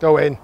Go in.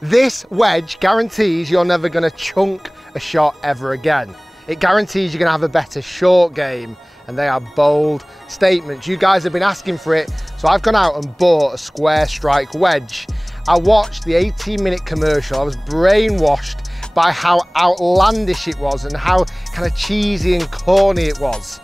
This wedge guarantees you're never going to chunk a shot ever again. It guarantees you're going to have a better short game and they are bold statements. You guys have been asking for it, so I've gone out and bought a square strike wedge. I watched the 18 minute commercial, I was brainwashed by how outlandish it was and how kind of cheesy and corny it was.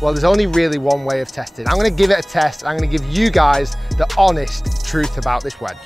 Well, there's only really one way of testing. I'm gonna give it a test. I'm gonna give you guys the honest truth about this wedge.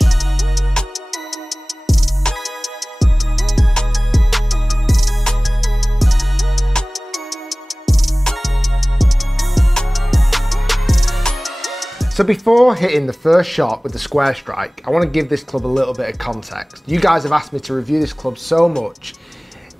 So before hitting the first shot with the square strike, I want to give this club a little bit of context. You guys have asked me to review this club so much.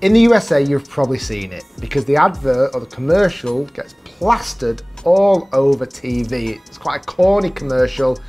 In the USA, you've probably seen it because the advert or the commercial gets plastered all over TV. It's quite a corny commercial,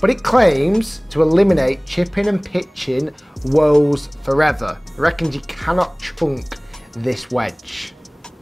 but it claims to eliminate chipping and pitching woes forever. Reckons you cannot chunk this wedge.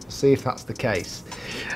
see if that's the case.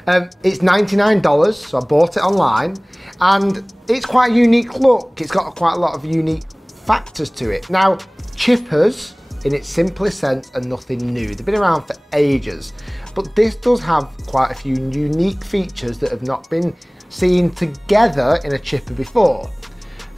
Um, it's $99, so I bought it online, and it's quite a unique look. It's got quite a lot of unique factors to it. Now, chippers, in its simplest sense, are nothing new. They've been around for ages, but this does have quite a few unique features that have not been seen together in a chipper before.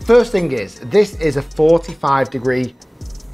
First thing is, this is a 45 degree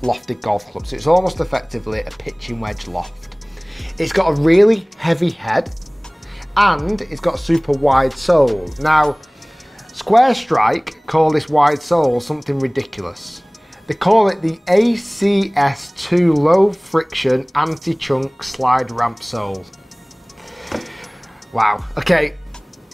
lofted golf club, so it's almost effectively a pitching wedge loft. It's got a really heavy head, and it's got a super wide sole. Now, Square Strike call this wide sole something ridiculous. They call it the ACS2 Low Friction Anti-Chunk Slide Ramp Sole. Wow, okay,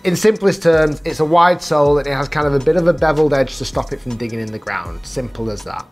in simplest terms, it's a wide sole and it has kind of a bit of a beveled edge to stop it from digging in the ground. Simple as that.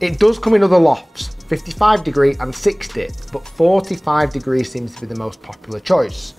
It does come in other lofts, 55 degree and 60, but 45 degree seems to be the most popular choice.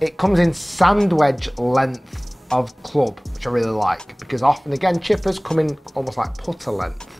It comes in sand wedge length of club, which I really like, because often again, chippers come in almost like putter length.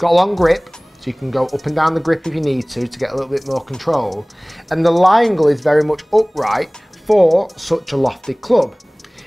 Got a long grip, so you can go up and down the grip if you need to, to get a little bit more control. And the lie angle is very much upright for such a lofty club,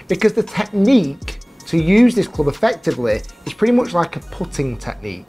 because the technique to use this club effectively is pretty much like a putting technique.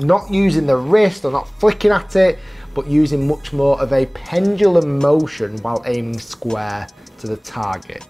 Not using the wrist or not flicking at it, but using much more of a pendulum motion while aiming square to the target.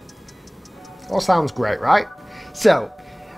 All sounds great, right? So,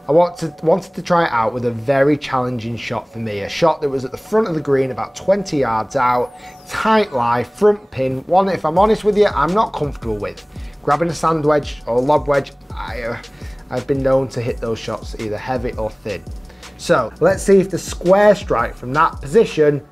I want to, wanted to try it out with a very challenging shot for me. A shot that was at the front of the green, about 20 yards out, tight lie, front pin. One, if I'm honest with you, I'm not comfortable with. Grabbing a sand wedge or lob wedge, I, uh, I've been known to hit those shots either heavy or thin. So let's see if the square strike from that position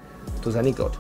does any good.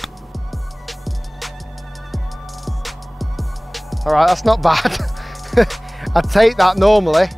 All right, that's not bad. I'd take that normally.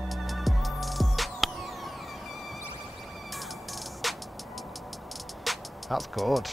That's good.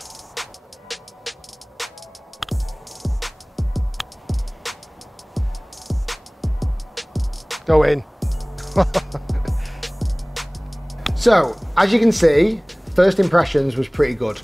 Go in. so, as you can see, first impressions was pretty good.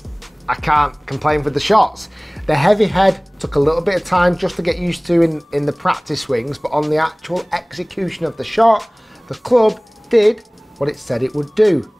I can't complain with the shots. The heavy head took a little bit of time just to get used to in, in the practice swings, but on the actual execution of the shot, the club did what it said it would do.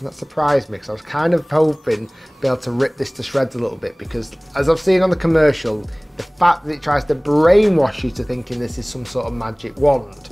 And that surprised me because I was kind of hoping to be able to rip this to shreds a little bit because as I've seen on the commercial, the fact that it tries to brainwash you to thinking this is some sort of magic wand.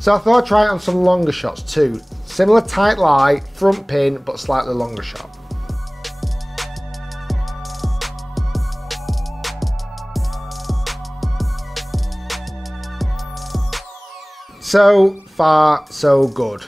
So I thought I'd try it on some longer shots too. Similar tight lie, front pin, but slightly longer shot. So far, so good.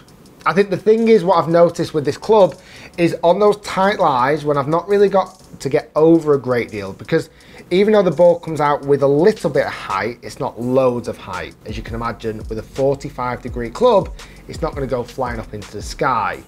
I think the thing is what I've noticed with this club is on those tight lies when I've not really got to get over a great deal because even though the ball comes out with a little bit of height, it's not loads of height. As you can imagine, with a 45 degree club, it's not gonna go flying up into the sky.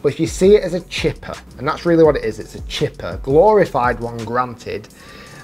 But if you see it as a chipper, and that's really what it is, it's a chipper, glorified one granted,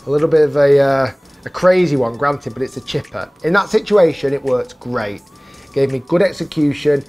a little bit of a, uh, a crazy one, granted, but it's a chipper. In that situation, it worked great. Gave me good execution.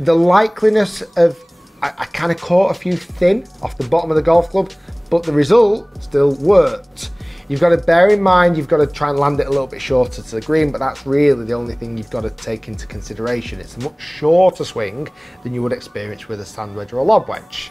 The likeliness of, I, I kind of caught a few thin off the bottom of the golf club, but the result still worked. You've got to bear in mind, you've got to try and land it a little bit shorter to the green, but that's really the only thing you've got to take into consideration. It's a much shorter swing than you would experience with a sand wedge or a lob wedge.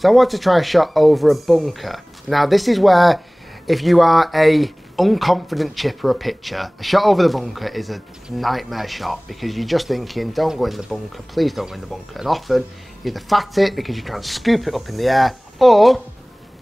So I want to try a shot over a bunker. Now this is where if you are a unconfident chipper or pitcher, a shot over the bunker is a nightmare shot because you're just thinking, don't go in the bunker, please don't go in the bunker. And often you either fat it because you're trying to scoop it up in the air or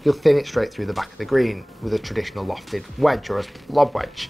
you'll thin it straight through the back of the green with a traditional lofted wedge or a lob wedge.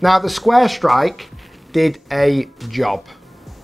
Now the square strike did a job.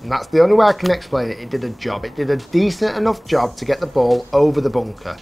And that's the only way I can explain it. It did a job. It did a decent enough job to get the ball over the bunker.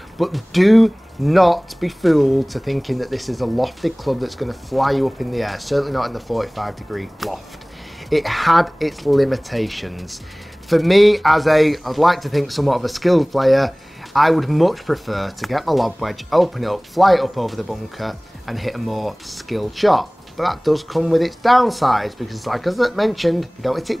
But do not be fooled to thinking that this is a lofted club that's going to fly you up in the air. Certainly not in the 45 degree loft. It had its limitations. For me, as a, I'd like to think somewhat of a skilled player, I would much prefer to get my lob wedge, open it up, fly it up over the bunker and hit a more skilled shot. But that does come with its downsides because like as I mentioned, if you don't hit it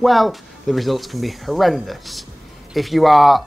well, the results can be horrendous. If you are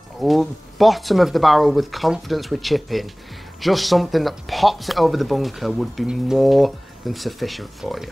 bottom of the barrel with confidence with chipping, just something that pops it over the bunker would be more than sufficient for you.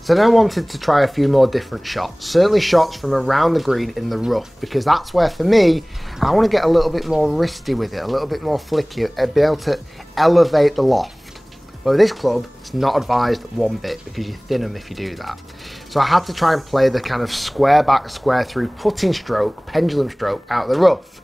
So then I wanted to try a few more different shots. Certainly shots from around the green in the rough, because that's where for me, I want to get a little bit more wristy with it, a little bit more flicky, and be able to elevate the loft. But with this club, it's not advised one bit because you thin them if you do that. So I had to try and play the kind of square back, square through putting stroke, pendulum stroke out of the rough.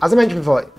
As I mentioned before,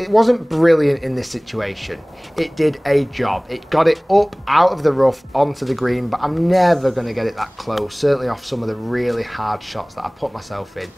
it wasn't brilliant in this situation. It did a job. It got it up out of the rough onto the green, but I'm never going to get it that close, certainly off some of the really hard shots that I put myself in.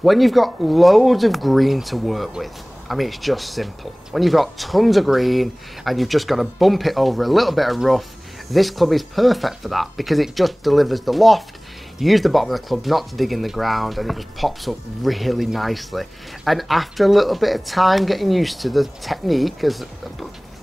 When you've got loads of green to work with, I mean, it's just simple. When you've got tons of green and you've just got to bump it over a little bit of rough, this club is perfect for that because it just delivers the loft use the bottom of the club not to dig in the ground and it just pops up really nicely. And after a little bit of time getting used to the technique, as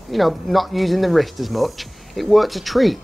you know, not using the wrist as much, it worked a treat.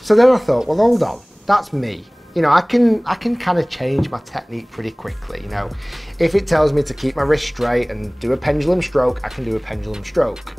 So then I thought, well, hold on, that's me. You know, I can I can kind of change my technique pretty quickly. You know, if it tells me to keep my wrist straight and do a pendulum stroke, I can do a pendulum stroke.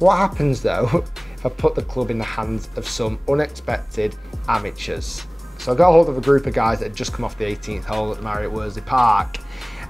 What happens though if I put the club in the hands of some unexpected amateurs? So I got hold of a group of guys that had just come off the 18th hole at the Marriott Worsley Park.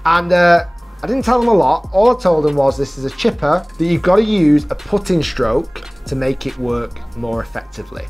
And uh, I didn't tell them a lot. All I told them was this is a chipper that you've got to use a putting stroke to make it work more effectively.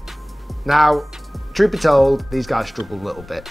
Now, truth be told, these guys struggled a little bit.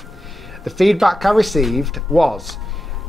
The feedback I received was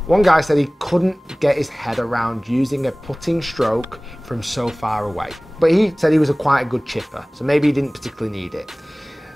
one guy said he couldn't get his head around using a putting stroke from so far away. But he said he was a quite a good chipper, so maybe he didn't particularly need it.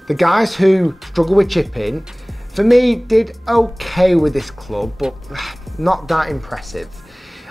The guys who struggle with chipping, for me, did okay with this club, but not that impressive.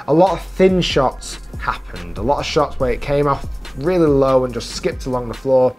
A lot of thin shots happened, a lot of shots where it came off really low and just skipped along the floor.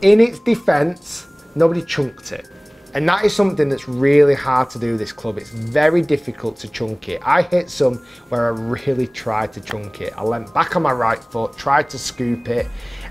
In its defence, nobody chunked it. And that is something that's really hard to do this club. It's very difficult to chunk it. I hit some where I really tried to chunk it. I leant back on my right foot, tried to scoop it,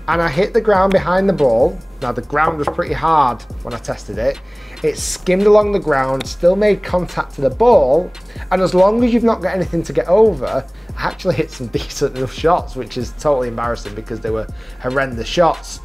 and I hit the ground behind the ball. Now the ground was pretty hard when I tested it. It skimmed along the ground, still made contact to the ball, and as long as you've not got anything to get over, I actually hit some decent enough shots, which is totally embarrassing because they were horrendous shots.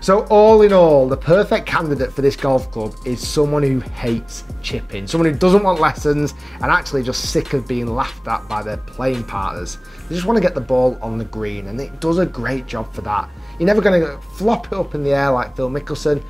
So all in all, the perfect candidate for this golf club is someone who hates chipping, someone who doesn't want lessons and actually just sick of being laughed at by their playing partners. They just want to get the ball on the green and it does a great job for that. You're never going to flop it up in the air like Phil Mickelson,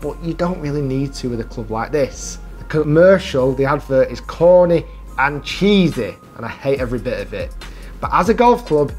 but you don't really need to with a club like this. The commercial, the advert is corny and cheesy and I hate every bit of it. But as a golf club,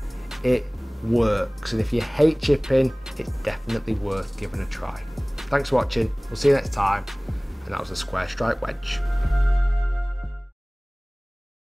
it works. And if you hate chipping, it's definitely worth giving a try. Thanks for watching. We'll see you next time. And that was the Square Strike Wedge.